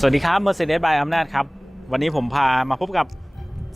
สวัสดีครับ Mercedes by อำนาจครับ วันนี้ผมพามาพบกับ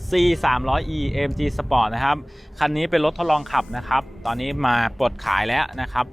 C 3 0 0 E AMG Sport นะครับ คันนี้เป็นรถทดลองขับนะครับ ตอนนี้มาปลดขายแล้วนะครับ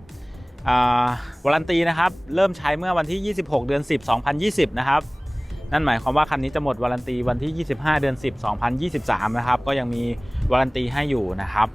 วารันตีนะครับ เริ่มใช้เมื่อวันที่ 26 เดือน 10 2020 นะครับ นั่นหมายความว่าคันนี้จะหมดวารันตีวันที่ 25 เดือน 10 2023 นะครับ ก็ยังมีวารันตีให้อยู่นะครับ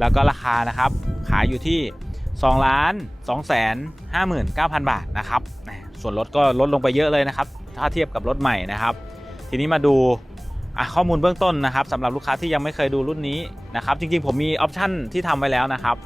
แล้วก็ราคานะครับ ขายอยู่ที่2ล้าน2แสน59,000 บาทนะครับ ส่วนลดก็ลดลงไปเยอะเลยนะครับ ถ้าเทียบกับรถใหม่นะครับ ทีนี้มาดูข้อมูลเบื้องต้นนะครับสำหรับลูกค้าที่ยังไม่เคยดูรุ่นนี้นะครับจริงๆผมมีออปชั่นที่ทำไว้แล้วนะครับ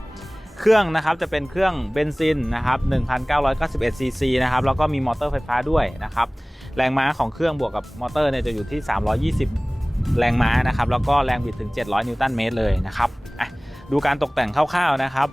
เครื่องนะครับจะเป็นเครื่องเบนซินนะครับ1,991ซีซีนะครับแล้วก็มีมอเตอร์ไฟฟ้าด้วยนะครับ แรงม้าของเครื่องบวกกับมอเตอร์เนี่ยจะอยู่ที่ 320 แรงม้านะครับแล้วก็แรงบิดถึง 700 นิวตันเมตรเลยนะครับดูการตกแต่งคร่าวๆนะครับ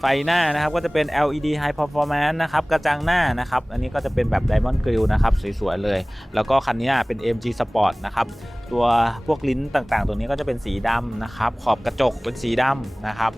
ไฟหน้านะครับก็จะเป็น LED High Performance นะครับกระจังหน้านะครับ อันนี้ก็จะเป็นแบบ Diamond Grill นะครับสวยๆเลย แล้วก็คันนี้เป็น MG Sport นะครับตัวพวกลิ้นต่างๆ ตัวนี้ก็จะเป็นสีดำนะครับขอบกระจกเป็นสีดำนะครับ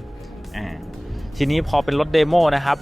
ทีนี้พอเป็นรถเดโมนะครับ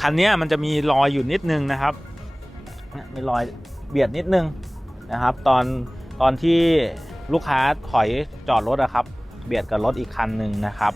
คันนี้มันจะมีรอยอยู่นิดนึงนะครับมีรอยเบียดนิดนึงนะครับตอนตอนที่ลูกค้าถอยจอดรถอะครับ เบียดกับรถอีกคันหนึ่งนะครับ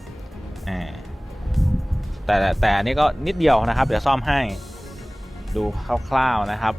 อ่า แต่แต่อันนี้ก็นิดเดียวนะครับ เดี๋ยวซ่อมให้ดูคร่าวๆนะครับ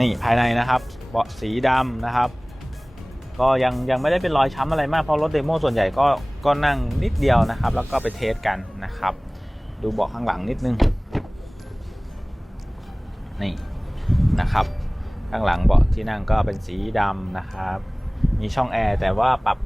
นี่ภายในนะครับ เบาะสีดำนะครับ ก็ยังยังไม่ได้เป็นรอยช้ำอะไรมากเพราะรถเดโมส่วนใหญ่ก็ก็นั่งนิดเดียวนะครับ แล้วก็ไปเทสกันนะครับ ดูเบาะข้างหลังนิดนึงนี่นะครับ ข้างหลังเบาะที่นั่งก็เป็นสีดำนะครับ มีช่องแอร์แต่ว่าปรับ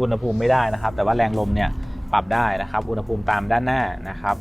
อุณหภูมิไม่ได้นะครับ แต่ว่าแรงลมเนี่ยปรับได้นะครับ อุณหภูมิตามด้านหน้านะครับ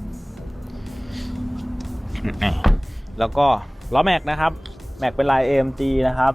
แล้วก็ล้อแม็กนะครับ แม็กเป็นลาย AMG นะครับ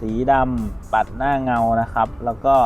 สีดำปัดหน้าเงานะครับ แล้วก็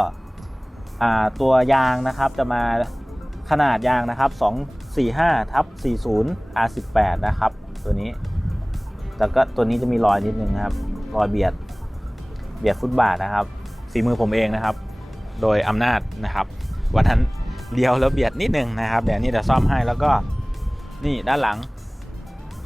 ตัวยางนะครับจะมาขนาดยางนะครับ 245ทับ40 R18 นะครับ ตัวนี้ แล้วก็ตัวนี้จะมีรอยนิดนึงครับ รอยเบียด เบียดฟุตบาทนะครับ ฝีมือผมเองนะครับ โดยอำนาจนะครับ วันนั้นเลี้ยวแล้วเบียดนิดนึงนะครับ เดี๋ยวนี้เดี๋ยวซ่อมให้แล้วก็นี่ด้านหลัง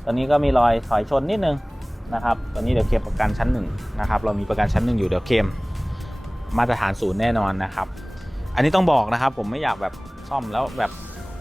ตอนนี้ก็มีรอยถอยชนนิดนึงนะครับ ตอนนี้เดี๋ยวเคลมประกันชั้นหนึ่งนะครับ เรามีประกันชั้นหนึ่งอยู่เดี๋ยวเคลมมาตรฐานศูนย์แน่นอนนะครับ อันนี้ต้องบอกนะครับ ผมไม่อยากแบบซ่อมแล้วแบบ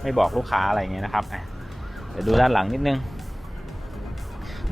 ไม่บอกลูกค้าอะไรเงี้ยนะครับเดี๋ยวดูด้านหลังนิดนึง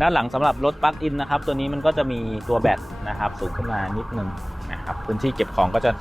ด้านหลังสำหรับรถปลั๊กอินนะครับ ตัวนี้มันก็จะมีตัวแบตนะครับ สูงขึ้นมานิดนึงนะครับ พื้นที่เก็บของก็จะ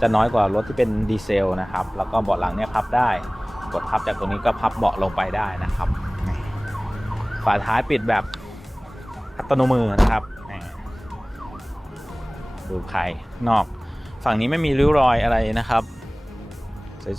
จะน้อยกว่ารถที่เป็นดีเซลนะครับ แล้วก็เบาะหลังเนี่ยพับได้ กดพับจากตัวนี้ก็พับเบาะลงไปได้นะครับ ฝาท้ายปิดแบบอัตโนมือนะครับ ดูภายนอก ฝั่งนี้ไม่มีริ้วรอยอะไรนะครับ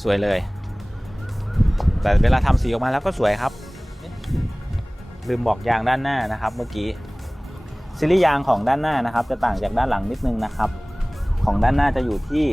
สวยๆเลย แต่เวลาทำสีออกมาแล้วก็สวยครับ ลืมบอกยางด้านหน้านะครับ เมื่อกี้ซีรีส์ยางของด้านหน้านะครับ จะต่างจากด้านหลังนิดนึงนะครับ ของด้านหน้าจะอยู่ที่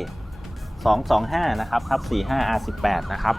225 นะครับครับ 45 R18 นะครับ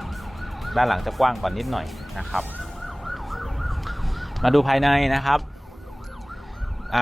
ด้านหลังจะกว้างกว่านิดหน่อยนะครับ มาดูภายในนะครับอ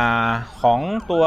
ของตัว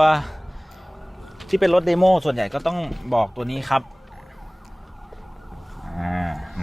ที่เป็นรถเดโมส่วนใหญ่ก็ต้องบอกตัวนี้ครับ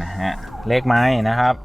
นะฮะเลขไม้นะครับ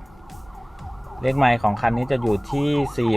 เลขไมล์ของคันนี้จะอยู่ที่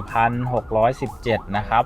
4,617 นะครับ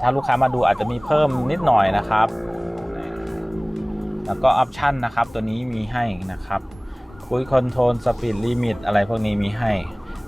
ถ้าลูกค้ามาดูอาจจะมีเพิ่มนิดหน่อยนะครับ แล้วก็ออปชันนะครับ ตัวนี้มีให้นะครับคุยคอนโทรลสปีดลิมิตอะไรพวกนี้มีให้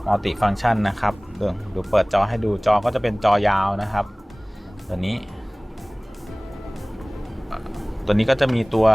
มัลติฟังก์ชันนะครับเดี๋ยวดูเปิดจอให้ดูจอก็จะเป็นจอยาวนะครับ ตัวนี้ ตัวนี้ก็จะมีตัว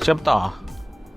เชื่อมต่อ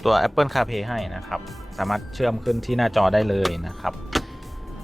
ตัว Apple CarPlay ให้นะครับ สามารถเชื่อมขึ้นที่หน้าจอได้เลยนะครับ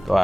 ตัว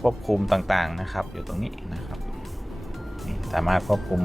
ควบคุมต่างๆนะครับ อยู่ตรงนี้นะครับ สามารถควบคุม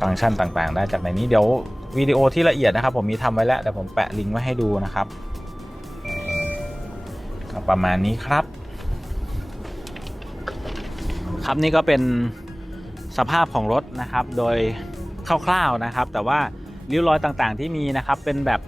ฟังก์ชันต่างๆ ได้จากในนี้เดี๋ยววิดีโอที่ละเอียดนะครับ ผมมีทำไว้แล้วแต่ผมแปะลิงก์ไว้ให้ดูนะครับก็ประมาณนี้ครับ ครับนี่ก็เป็นสภาพของรถนะครับ โดยคร่าวๆนะครับ แต่ว่าริ้วรอยต่างๆที่มีนะครับ เป็นแบบ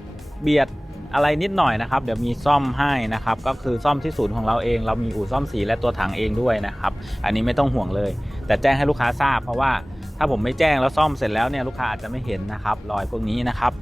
เบียดอะไรนิดหน่อยนะครับ เดี๋ยวมีซ่อมให้นะครับ ก็คือซ่อมที่ศูนย์ของเราเอง เรามีอู่ซ่อมสีและตัวถังเองด้วยนะครับ อันนี้ไม่ต้องห่วงเลย แต่แจ้งให้ลูกค้าทราบเพราะว่า ถ้าผมไม่แจ้งแล้วซ่อมเสร็จแล้วเนี่ยลูกค้าอาจจะไม่เห็นนะครับรอยพวกนี้นะครับ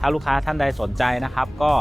ถ้าลูกค้าท่านใดสนใจนะครับ ก็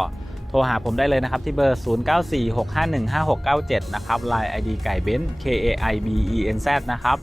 โทรหาผมได้เลยนะครับที่เบอร์ 0946515697 นะครับ Line ID ไก่เบนซ์ K A I B E N Z นะครับ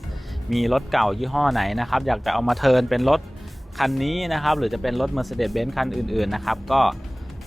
มีรถเก่ายี่ห้อไหนนะครับ อยากจะเอามาเทิร์นเป็นรถคันนี้นะครับ หรือจะเป็นรถ Mercedes-Benz คันอื่นๆนะครับ ก็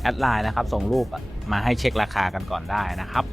แอดไลน์นะครับ ส่งรูปมาให้เช็คราคากันก่อนได้นะครับ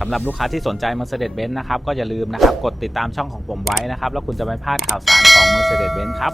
สำหรับลูกค้าที่สนใจ Mercedes-Benz นะครับก็อย่าลืมนะครับกดติดตามช่องของผมไว้นะครับแล้วคุณจะไม่พลาดข่าวสารของ Mercedes-Benz ครับ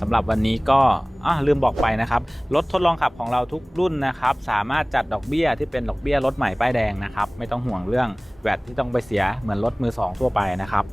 สำหรับวันนี้ก็อะลืมบอกไปนะครับรถทดลองขับของเราทุกรุ่นนะครับสามารถจัดดอกเบี้ยที่เป็นดอกเบี้ยรถใหม่ป้ายแดงนะครับไม่ต้องห่วงเรื่องแวดที่ต้องไปเสียเหมือนรถมือสองทั่วไปนะครับ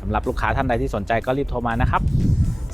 สำหรับลูกค้าท่านใดที่สนใจก็รีบโทรมานะครับ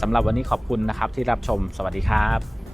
สำหรับวันนี้ขอบคุณนะครับที่รับชมสวัสดีครับ